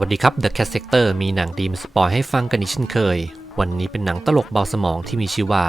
วัสดีครับ The Cat Sector มีหนังดีมสปอยให้ฟังกันอีกเช่นเคย วันนี้เป็นหนังตลกเบาสมองที่มีชื่อว่า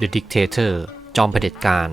The Dictator จอมเผด็จการ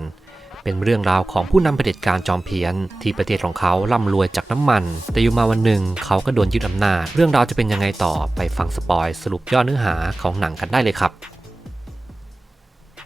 เป็นเรื่องราวของผู้นำเผด็จการจอมเพี้ยน ที่ประเทศของเขาร่ำรวยจากน้ำมัน แต่อยู่มาวันหนึ่งเขาก็โดนยึดอำนาจ เรื่องราวจะเป็นยังไงต่อไปฟังสปอยสรุปย่อเนื้อหาของหนังกันได้เลยครับ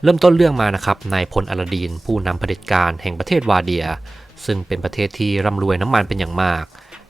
เริ่มต้นเรื่องมานะครับ นายพลอลาดีนผู้นำเผด็จการแห่งประเทศวาเดีย ซึ่งเป็นประเทศที่ร่ำรวยน้ำมันเป็นอย่างมาก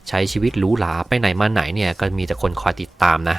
ใช้ชีวิตหรูหราไปไหนมาไหนเนี่ยก็มีแต่คนคอยติดตามนะ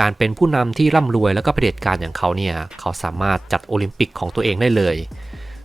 การเป็นผู้นำที่ร่ำรวยแล้วก็เผด็จการอย่างเขาเนี่ยเขาสามารถจัดโอลิมปิกของตัวเองได้เลย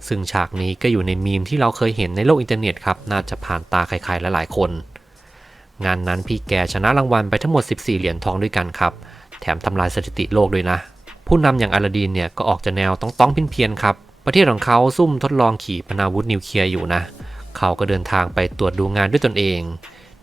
ซึ่งฉากนี้ก็อยู่ในมีมที่เราเคยเห็นในโลกอินเทอร์เน็ตครับน่าจะผ่านตาใครๆหลายๆคน งานนั้นพี่แกชนะรางวัลไปทั้งหมด 14 เหรียญทองด้วยกันครับ แถมทำลายสถิติโลกด้วยนะ ผู้นำอย่างอาลาดีนเนี่ยก็ออกจะแนวต้องต้องเพี้ยนๆครับประเทศของเขาซุ่มทดลองขีปนาวุธนิวเคลียร์อยู่นะ เขาก็เดินทางไปตรวจดูงานด้วยตนเอง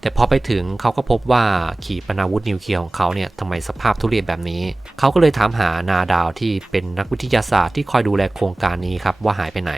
แต่พอไปถึงเขาก็พบว่าขีปนาวุธนิวเคลียร์ของเขาเนี่ยทำไมสภาพทุเรศแบบนี้ เขาก็เลยถามหานาดาวที่เป็นนักวิทยาศาสตร์ที่คอยดูแลโครงการนี้ครับว่าหายไปไหน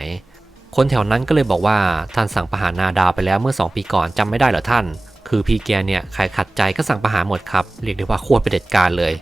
คนแถวนั้นก็เลยบอกว่าท่านสั่งประหารนาดาวไปแล้วเมื่อ 2 ปีก่อนจำไม่ได้เหรอท่าน คือพี่แกเนี่ยใครขัดใจก็สั่งประหารหมดครับเรียกได้ว่าโคตรเป็นเด็จการเลย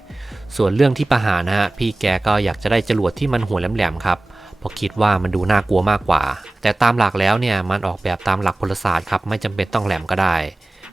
ส่วนเรื่องที่ประหารนะฮะพี่แกก็อยากจะได้จรวดที่มันหัวแหลมๆครับเพราะคิดว่ามันดูน่ากลัวมากกว่า แต่ตามหลักแล้วเนี่ยมันออกแบบตามหลักพลศาสตร์ครับไม่จำเป็นต้องแหลมก็ได้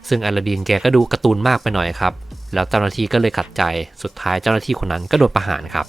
ซึ่งอลาดีนแกก็ดูการ์ตูนมากไปหน่อยครับ แล้วเจ้าหน้าที่ก็เลยขัดใจ สุดท้ายเจ้าหน้าที่คนนั้นก็โดนประหารครับ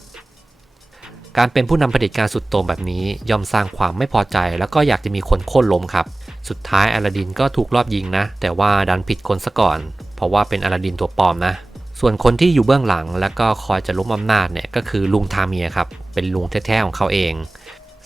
การเป็นผู้นำเผด็จการสุดโต่งแบบนี้ย่อมสร้างความไม่พอใจ แล้วก็อยากจะมีคนโค่นล้มครับ สุดท้ายอลาดินก็ถูกรอบยิงนะ แต่ว่าดันผิดคนซะก่อน เพราะว่าเป็นอลาดินตัวปลอมนะ ส่วนคนที่อยู่เบื้องหลัง แล้วก็คอยจะล้มอำนาจเนี่ยก็คือลุงทาเมียครับ เป็นลุงแท้ๆของเขาเอง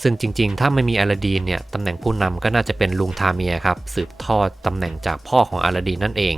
ซึ่งจริงๆ ถ้าไม่มีอาลาดีนเนี่ยตำแหน่งผู้นำก็น่าจะเป็นลุงทาเมียครับสืบทอดตำแหน่งจากพ่อของอาลาดีนนั่นเอง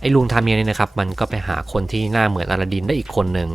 ไอ้ลุงทาเมียเนี่ยนะครับมันก็ไปหาคนที่หน้าเหมือนอาลาดินได้อีกคนหนึ่ง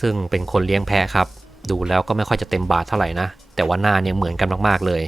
ซึ่งเป็นคนเลี้ยงแพะครับ ดูแล้วก็ไม่ค่อยจะเต็มบาทเท่าไหร่นะ แต่ว่าหน้าเนี่ยเหมือนกันมากๆเลย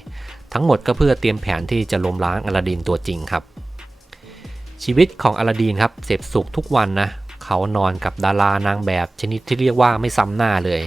ทั้งหมดก็เพื่อเตรียมแผนที่จะล้มล้างอาลาดินตัวจริงครับ ชีวิตของอาลาดีนครับเสพสุขทุกวันนะเขานอนกับดารานางแบบชนิดที่เรียกว่าไม่ซ้ำหน้าเลย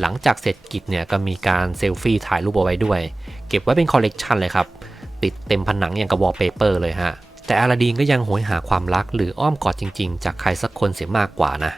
หลังจากเสร็จกิจเนี่ยก็มีการเซลฟี่ถ่ายรูปเอาไว้ด้วย เก็บไว้เป็นคอลเลกชันเลยครับ ติดเต็มผนังอย่างกับวอลเปเปอร์เลยฮะ แต่อลาดีนก็ยังโหยหาความรักหรืออ้อมกอดจริงๆ จากใครสักคนเสียมากกว่านะ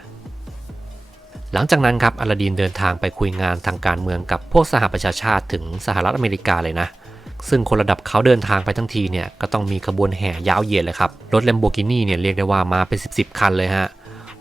หลังจากนั้นครับอลาดีนเดินทางไปคุยงานทางการเมืองกับพวกสหประชาชาติถึงสหรัฐอเมริกาเลยนะ ซึ่งคนระดับเขาเดินทางไปทั้งทีเนี่ยก็ต้องมีขบวนแห่ยาวเหยียดเลยครับรถ Lamborghini เนี่ยเรียกได้ว่ามาเป็น 10บสคันเลยฮะ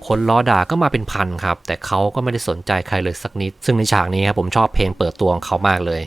คนล้อด่าก็มาเป็นพันครับ แต่เขาก็ไม่ได้สนใจใครเลยสักนิด ซึ่งในฉากนี้ครับผมชอบเพลงเปิดตัวของเขามากเลย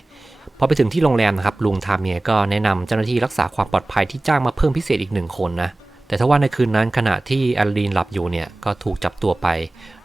พอไปถึงที่โรงแรมนะครับลุงทาเมียก็แนะนำเจ้าหน้าที่รักษาความปลอดภัยที่จ้างมาเพิ่มพิเศษอีกหนึ่งคนนะแต่ถ้าว่าในคืนนั้นขณะที่อลาดีนหลับอยู่เนี่ยก็ถูกจับตัวไป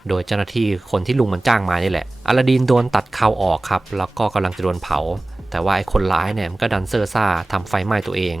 โดยเจ้าหน้าที่คนที่ลุงมันจ้างมานี่แหละอลาดีนโดนตัดเข่าออกครับ แล้วก็กำลังจะโดนเผา แต่ว่าไอ้คนร้ายเนี่ยมันก็ดันเซอร์ซ่าทำไฟไหม้ตัวเอง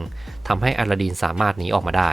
ทำให้อลาดีนสามารถหนีออกมาได้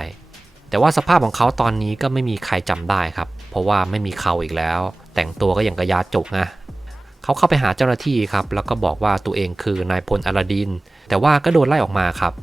แต่ว่าสภาพของเขาตอนนี้ก็ไม่มีใครจำได้ครับ เพราะว่าไม่มีเขาอีกแล้ว แต่งตัวก็อย่างกระยาจกนะเขาเข้าไปหาเจ้าหน้าที่ครับ แล้วก็บอกว่าตัวเองคือนายพลอลาดิน แต่ว่าก็โดนไล่ออกมาครับ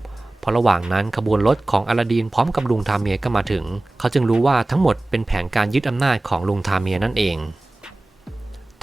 เพราะระหว่างนั้นขบวนรถของอลาดินพร้อมกับลุงทาเมียก็มาถึง เขาจึงรู้ว่าทั้งหมดเป็นแผนการยึดอำนาจของลุงทาเมียนั่นเอง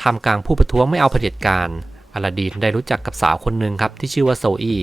ทำกลางผู้ประท้วงไม่เอาเผด็จการอลาดินได้รู้จักกับสาวคนหนึ่งครับที่ชื่อว่าโซอี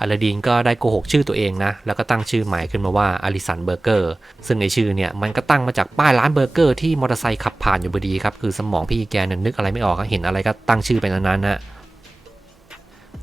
อลาดินก็ได้โกหกชื่อตัวเองนะ แล้วก็ตั้งชื่อใหม่ขึ้นมาว่าอลิสันเบอร์เกอร์ ซึ่งไอชื่อเนี่ย มันก็ตั้งมาจากป้ายร้านเบอร์เกอร์ที่มอเตอร์ไซค์ขับผ่านอยู่พอดีครับ คือสมองพี่แกเนี่ยนึกอะไรไม่ออกเห็นอะไรก็ตั้งชื่อไปนั้นๆนะ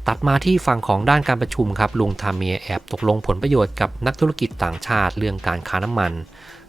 ตัดมาที่ฝั่งของด้านการประชุมครับ ลุงทาเมียแอบตกลงผลประโยชน์กับนักธุรกิจต่างชาติเรื่องการค้าน้ำมัน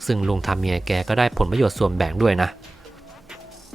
ซึ่งลุงทาเมียแกก็ได้ผลประโยชน์ส่วนแบ่งด้วยนะ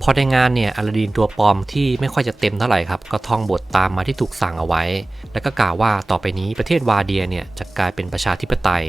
พอในงานเนี่ยอลาดีนตัวปลอมที่ไม่ค่อยจะเต็มเท่าไหร่ครับ ก็ท่องบทตามมาที่ถูกสั่งเอาไว้ แล้วก็กล่าวว่าต่อไปนี้ประเทศวาเดียเนี่ยจะกลายเป็นประชาธิปไตย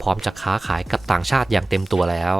พร้อมจะค้าขายกับต่างชาติอย่างเต็มตัวแล้ว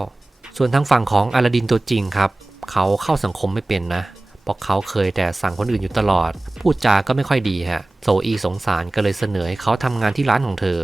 ส่วนทางฝั่งของอลาดินตัวจริงครับเขาเข้าสังคมไม่เป็นนะเพราะเขาเคยแต่สั่งคนอื่นอยู่ตลอด พูดจาก็ไม่ค่อยดีฮะโซอีสงสารก็เลยเสนอให้เขาทำงานที่ร้านของเธอ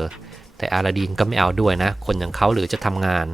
แต่อาลาดินก็ไม่เอาด้วยนะ คนอย่างเขาหรือจะทำงาน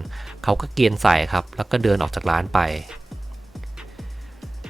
เขาก็เกียนใส่ครับ แล้วก็เดินออกจากร้านไป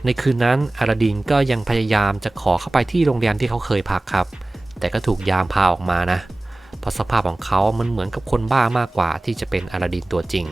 ในคืนนั้นอาลาดินก็ยังพยายามจะขอเข้าไปที่โรงแรมที่เขาเคยพักครับ แต่ก็ถูกยามพาออกมานะเพราะสภาพของเขามันเหมือนกับคนบ้ามากกว่าที่จะเป็นอาลาดินตัวจริง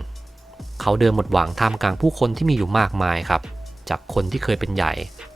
เขาเดินหมดหวังท่ามกลางผู้คนที่มีอยู่มากมายครับ จากคนที่เคยเป็นใหญ่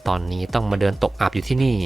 ตอนนี้ต้องมาเดินตกอับอยู่ที่นี่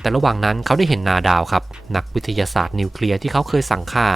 แต่ระหว่างนั้นเขาได้เห็นนาดาวครับ นักวิทยาศาสตร์นิวเคลียร์ที่เขาเคยสั่งฆ่า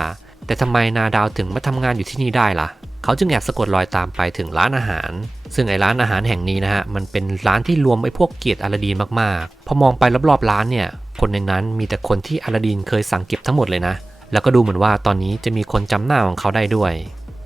แแต่ทำไมนาดาวถึงมาทำงานอยู่ที่นี่ได้ล่ะ เขาจึงแอบสะกดรอยตามไปถึงร้านอาหาร ซึ่งไอ้ร้านอาหารแห่งนี้นะฮะมันเป็นร้านที่รวมไอ้พวกเกียรติอาลาดีนมากๆ พอมองไปรอบๆร้านเนี่ยคนในนั้นมีแต่คนที่อาลาดีนเคยสั่งเก็บทั้งหมดเลยนะ แล้วก็ดูเหมือนว่าตอนนี้จะมีคนจำหน้าของเขาได้ด้วย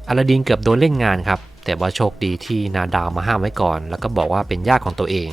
อาลาดีนเกือบโดนเล่นงานครับแต่ว่าโชคดีที่นาดาวมาห้ามไว้ก่อน แล้วก็บอกว่าเป็นญาติของตัวเอง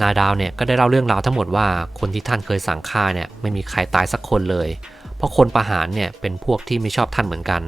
นาดาวเนี่ยก็ได้เล่าเรื่องราวทั้งหมดว่าคนที่ท่านเคยสั่งฆ่าเนี่ยไม่มีใครตายสักคนเลย เพราะคนประหารเนี่ยเป็นพวกที่ไม่ชอบท่านเหมือนกัน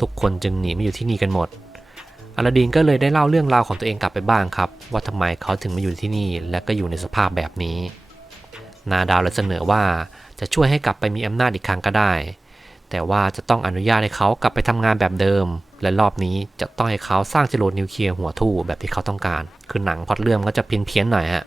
ทุกคนจึงหนีมาอยู่ที่นี่กันหมด อลาดินก็เลยได้เล่าเรื่องราวของตัวเองกลับไปบ้างครับ ว่าทำไมเขาถึงมาอยู่ที่นี่ และก็อยู่ในสภาพแบบนี้ นาดาวเลยเสนอว่าจะช่วยให้กลับไปมีอำนาจอีกครั้งก็ได้ แต่ว่าจะต้องอนุญาตให้เขากลับไปทำงานแบบเดิม และรอบนี้จะต้องให้เขาสร้างจรวดนิวเคลียร์หัวทู่แบบที่เขาต้องการ คือหนังพอดเรื่องก็จะเพี้ยนเพี้ยนๆหน่อยฮะ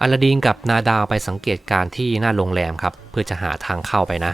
อลาดีนกับนาดาวไปสังเกตการณ์ที่หน้าโรงแรมครับ เพื่อจะหาทางเข้าไปนะ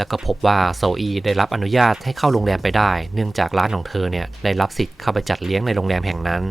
แล้วก็พบว่าโซอีได้รับอนุญาตให้เข้าโรงแรมไปได้ เนื่องจากร้านของเธอเนี่ยได้รับสิทธิ์เข้าไปจัดเลี้ยงในโรงแรมแห่งนั้น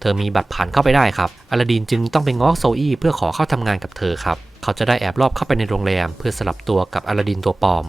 เธอมีบัตรผ่านเข้าไปได้ครับอลาดีนจึงต้องไปง้อโซอีเพื่อขอเข้าทำงานกับเธอครับเขาจะได้แอบลอบเข้าไปในโรงแรม เพื่อสลับตัวกับอลาดินตัวปลอม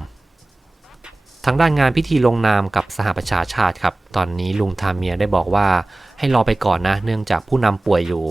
ทางด้านงานพิธีลงนามกับสหประชาชาติครับ ตอนนี้ลุงทาเมียได้บอกว่าให้รอไปก่อนนะ เนื่องจากผู้นำป่วยอยู่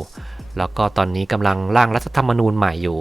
แล้วก็ตอนนี้กำลังร่างรัฐธรรมนูญใหม่อยู่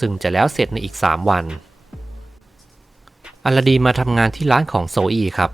ซึ่งจะแล้วเสร็จในอีก 3 วัน อลาดีมาทำงานที่ร้านของโซอีครับ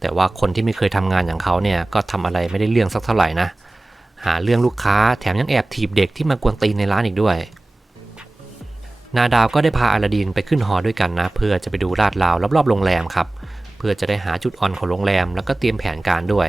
แต่ว่าคนที่ไม่เคยทำงานอย่างเขาเนี่ยก็ทำอะไรไม่ได้เรื่องสักเท่าไหร่นะ หาเรื่องลูกค้าแถมยังแอบถีบเด็กที่มากวนตีนในร้านอีกด้วย นาดาวก็ได้พาอลาดีนไปขึ้นหอด้วยกันนะ เพื่อจะไปดูลาดราวรอบๆโรงแรมครับ เพื่อจะได้หาจุดอ่อนของโรงแรม แล้วก็เตรียมแผนการด้วย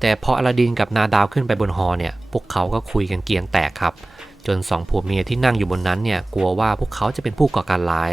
แต่พออลาดินกับนาดาวขึ้นไปบนหอเนี่ย พวกเขาก็คุยกันเกียนแตกครับ จนสองผัวเมียที่นั่งอยู่บนนั้นเนี่ยกลัวว่าพวกเขาจะเป็นผู้ก่อการร้าย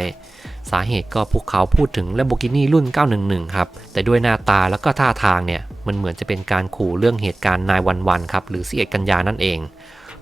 สาเหตุก็พวกเขาพูดถึง Lamborghini รุ่น 911 ครับ แต่ด้วยหน้าตาแล้วก็ท่าทางเนี่ยมันเหมือนจะเป็นการขู่เรื่องเหตุการณ์นายวันวันครับหรือ11กันยานั่นเอง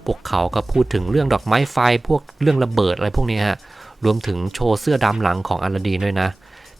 พวกเขาก็พูดถึงเรื่องดอกไม้ไฟพวกเรื่องระเบิดอะไรพวกนี้ฮะรวมถึงโชว์เสื้อดำหลังของอลาดีนด้วยนะ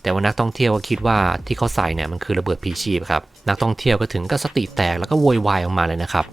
แต่ว่านักท่องเที่ยวก็คิดว่าที่เขาใส่เนี่ยมันคือระเบิดพีชีพครับ นักท่องเที่ยวก็ถึงก็สติแตกแล้วก็โวยวายออกมาเลยนะครับ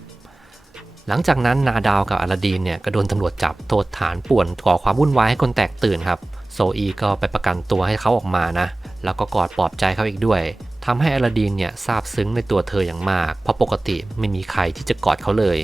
หลังจากนั้นนาดาวกับอลาดีนเนี่ยก็โดนตำรวจจับโทษฐานป่วนก่อความวุ่นวายให้คนแตกตื่นครับ โซอีก็ไปประกันตัวให้เขาออกมานะ แล้วก็กอดปลอบใจเขาอีกด้วยทำให้อลาดีนเนี่ยซาบซึ้งในตัวเธออย่างมาก เพราะปกติไม่มีใครที่จะกอดเขาเลย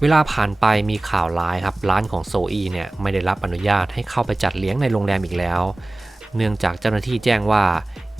เวลาผ่านไปมีข่าวร้ายครับร้านของโซอีเนี่ยไม่ได้รับอนุญาตให้เข้าไปจัดเลี้ยงในโรงแรมอีกแล้ว เนื่องจากเจ้าหน้าที่แจ้งว่า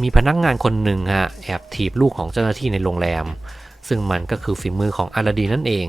มีพนักงานคนหนึ่งฮะแอบถีบลูกของเจ้าหน้าที่ในโรงแรม ซึ่งมันก็คือฝีมือของอาลาดีนนั่นเอง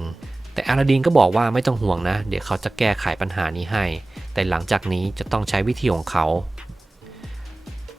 แต่อาลาดีนก็บอกว่าไม่ต้องห่วงนะ เดี๋ยวเขาจะแก้ไขปัญหานี้ให้ แต่หลังจากนี้จะต้องใช้วิธีของเขา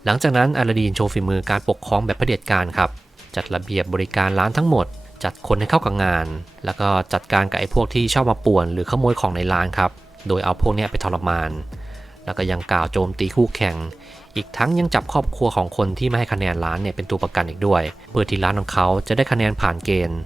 หลังจากนั้นอาลาดีนโชว์ฝีมือการปกครองแบบเผด็จการครับ จัดระเบียบบริการร้านทั้งหมด จัดคนให้เข้ากับงาน แล้วก็จัดการกับไอ้พวกที่ชอบมาป่วน หรือขโมยของในร้านครับ โดยเอาพวกนี้ไปทรมาน แล้วก็ยังกล่าวโจมตีคู่แข่ง อีกทั้งยังจับครอบครัวของคนที่ไม่ให้คะแนนร้านเนี่ยเป็นตัวประกันอีกด้วย เพื่อที่ร้านของเขาจะได้คะแนนผ่านเกณฑ์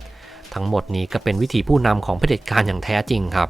ทั้งหมดนี้ก็เป็นวิธีผู้นำของเผด็จการอย่างแท้จริงครับ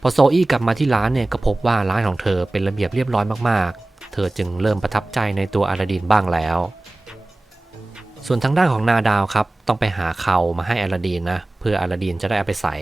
พอโซอี้กลับมาที่ร้านเนี่ยก็พบว่าร้านของเธอเป็นระเบียบเรียบร้อยมากๆ เธอจึงเริ่มประทับใจในตัวอาลาดินบ้างแล้ว ส่วนทางด้านของนาดาวครับต้องไปหาเขามาให้อาลาดินนะเพื่ออาลาดินจะได้เอาไปใส่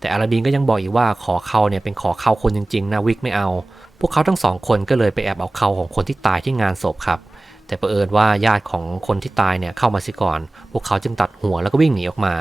แต่อาลาดินก็ยังบอกอีกว่าขอเขาเนี่ยเป็นขอเขาคนจริงๆนะวิกไม่เอา พวกเขาทั้งสองคนก็เลยไปแอบเอาเขาของคนที่ตายที่งานศพครับ แต่ประเอิญว่าญาติของคนที่ตายเนี่ยเข้ามาซิก่อน พวกเขาจึงตัดหัวแล้วก็วิ่งหนีออกมา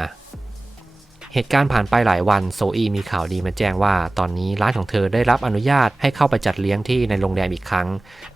เหตุการณ์ผ่านไปหลายวันโซอีมีข่าวดีมาแจ้งว่า ตอนนี้ร้านของเธอได้รับอนุญาตให้เข้าไปจัดเลี้ยงที่ในโรงแรมอีกครั้ง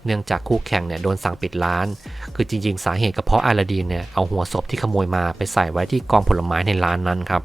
เนื่องจากคู่แข่งเนี่ยโดนสั่งปิดร้าน คือจริงๆ สาเหตุก็เพราะอาลาดีนเนี่ยเอาหัวศพที่ขโมยมาไปใส่ไว้ที่กองผลไม้ในร้านนั้นครับ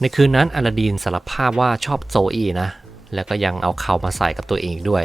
ในคืนนั้นอาลาดีนสารภาพว่าชอบโซอีนะ แล้วก็ยังเอาเขามาใส่กับตัวเองด้วย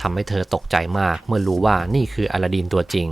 ทำให้เธอตกใจมากเมื่อรู้ว่านี่คืออาลาดินตัวจริง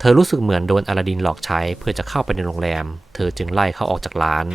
เธอรู้สึกเหมือนโดนอาลาดินหลอกใช้เพื่อจะเข้าไปในโรงแรม เธอจึงไล่เขาออกจากร้าน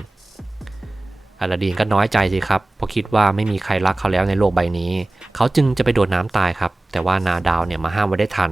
อาลาดินก็น้อยใจสิครับเพราะคิดว่าไม่มีใครรักเขาแล้วในโลกใบนี้ เขาจึงจะไปโดดน้ำตายครับ แต่ว่านาดาวเนี่ยมาห้ามไว้ได้ทัน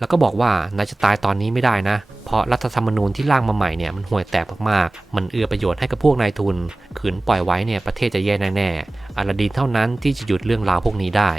แล้วก็บอกว่านายจะตายตอนนี้ไม่ได้นะ เพราะรัฐธรรมนูญที่ร่างมาใหม่เนี่ยมันห่วยแตกมากๆ มันเอื้อประโยชน์ให้กับพวกนายทุน ขืนปล่อยไว้เนี่ยประเทศจะแย่แน่ๆอาลาดินเท่านั้นที่จะหยุดเรื่องราวพวกนี้ได้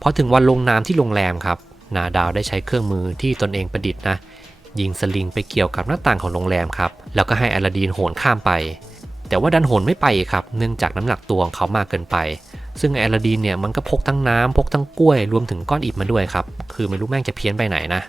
พอถึงวันลงนามที่โรงแรมครับ นาดาวได้ใช้เครื่องมือที่ตนเองประดิษฐ์นะยิงสลิงไปเกี่ยวกับหน้าต่างของโรงแรมครับ แล้วก็ให้อลาดีนโหนข้ามไป แต่ว่าดันโหนไม่ไปครับ เนื่องจากน้ำหนักตัวของเขามากเกินไป ซึ่งไอลาดีนเนี่ยมันก็พกทั้งน้ำพกทั้งกล้วยรวมถึงก้อนอิฐมาด้วยครับ คือไม่รู้แม่งจะเพี้ยนไปไหนนะ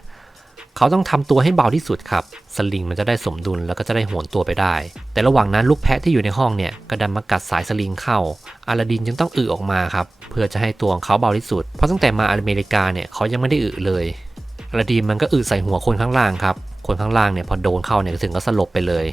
เขาต้องทำตัวให้เบาที่สุดครับ สลิงมันจะได้สมดุลแล้วก็จะได้โหนตัวไปได้ แต่ระหว่างนั้นลูกแพะที่อยู่ในห้องเนี่ยก็ดันมากัดสายสลิงเข้าอาลาดินจึงต้องอึออกมาครับเพื่อจะให้ตัวของเขาเบาที่สุด เพราะตั้งแต่มาอเมริกาเนี่ยเขายังไม่ได้อึเลยอาลาดินมันก็อึใส่หัวคนข้างล่างครับคนข้างล่างเนี่ยพอโดนเข้าเนี่ยถึงก็สลบไปเลย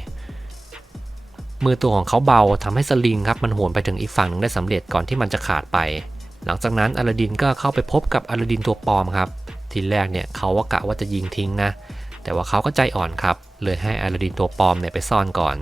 มือตัวของเขาเบาทำให้สลิงครับมันโหนไปถึงอีกฝั่งหนึ่งได้สำเร็จก่อนที่มันจะขาดไป หลังจากนั้นอลาดินก็เข้าไปพบกับอลาดินตัวปลอมครับ ทีแรกเนี่ยเขาว่ากะว่าจะยิงทิ้งนะ แต่ว่าเขาก็ใจอ่อนครับ เลยให้อลาดินตัวปลอมเนี่ยไปซ่อนก่อน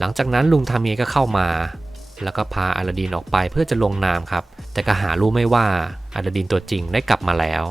หลังจากนั้นลุงทามีก็เข้ามา แล้วก็พาอลาดินออกไปเพื่อจะลงนามครับ แต่ก็หารู้ไม่ว่าอลาดินตัวจริงได้กลับมาแล้ว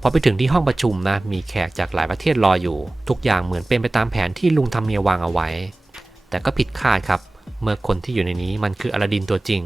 พอไปถึงที่ห้องประชุมนะ มีแขกจากหลายประเทศรออยู่ ทุกอย่างเหมือนเป็นไปตามแผนที่ลุงทาเมียวางเอาไว้ แต่ก็ผิดคาดครับ เมื่อคนที่อยู่ในนี้มันคืออลาดินตัวจริง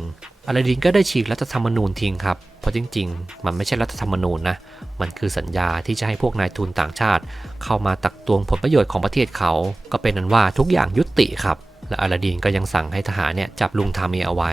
อลาดินก็ได้ฉีกรัฐธรรมนูญทิ้งครับ เพราะจริง ๆ มันไม่ใช่รัฐธรรมนูญนะ มันคือสัญญาที่จะให้พวกนายทุนต่างชาติ เข้ามาตักตวงผลประโยชน์ของประเทศเขา ก็เป็นนั้นว่าทุกอย่างยุติครับ และอลาดินก็ยังสั่งให้ทหารเนี่ยจับลุงทามีเอาไว้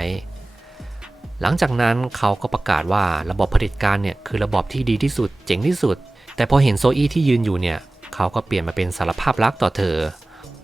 หลังจากนั้นเขาก็ประกาศว่าระบบเผด็จการเนี่ยคือระบบที่ดีที่สุด เจ๋งที่สุด แต่พอเห็นโซอี้ที่ยืนอยู่เนี่ยเขาก็เปลี่ยนมาเป็นสารภาพรักต่อเธอ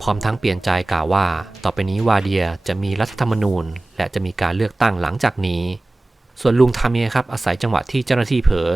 พร้อมทั้งเปลี่ยนใจกล่าวว่า ต่อไปนี้วาเดียจะมีรัฐธรรมนูญ และจะมีการเลือกตั้งหลังจากนี้ ส่วนลุงทามีครับอาศัยจังหวะที่เจ้าหน้าที่เผลอ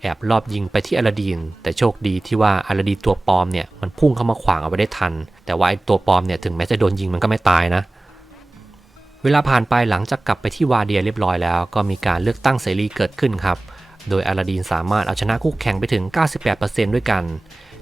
แอบลอบยิงไปที่อลาดีน แต่โชคดีที่ว่าอลาดีนตัวปลอมเนี่ยมันพุ่งเข้ามาขวางเอาไว้ได้ทัน แต่ว่าไอ้ตัวปลอมเนี่ยถึงแม้จะโดนยิงมันก็ไม่ตายนะเวลาผ่านไปหลังจากกลับไปที่วาเดียเรียบร้อยแล้ว ก็มีการเลือกตั้งเสรีเกิดขึ้นครับ โดยอลาดีนสามารถเอาชนะคู่แข่งไปถึง 98%ด้วยกัน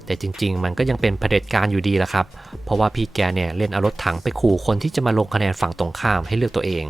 แต่จริง ๆ มันก็ยังเป็นเผด็จการอยู่ดีละครับ เพราะว่าพี่แกเนี่ยเล่นเอารถถังไปขู่คนที่จะมาลงคะแนนฝั่งตรงข้ามให้เลือกตัวเอง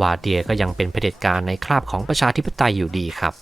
วาเดียก็ยังเป็นเผด็จการในคราบของประชาธิปไตยอยู่ดีครับ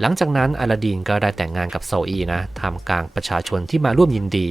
หลังจากนั้นอลาดีนก็ได้แต่งงานกับโซอีนะทำกลางประชาชนที่มาร่วมยินดี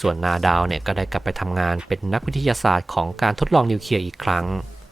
ส่วนนาดาวเนี่ยก็ได้กลับไปทำงานเป็นนักวิทยาศาสตร์ของการทดลองนิวเคลียร์อีกครั้ง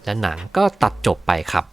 และหนังก็ตัดจบไปครับ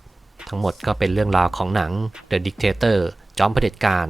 ทั้งหมดก็เป็นเรื่องราวของหนัง The Dictator จอมเผด็จการ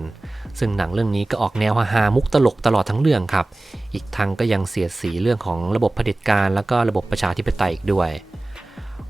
ซึ่งหนังเรื่องนี้ก็ออกแนวฮามุกตลกตลอดทั้งเรื่องครับ อีกทั้งก็ยังเสียดสีเรื่องของระบบเผด็จการ แล้วก็ระบบประชาธิปไตยอีกด้วย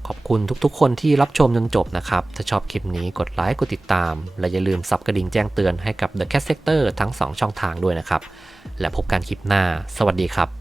ขอบคุณทุกๆ คนที่รับชมจนจบนะครับ ถ้าชอบคลิปนี้กดไลค์กดติดตาม และอย่าลืมซับกระดิ่งแจ้งเตือนให้กับ The Cat Sector ทั้ง 2 ช่องทางด้วยนะครับ และพบกันคลิปหน้า สวัสดีครับ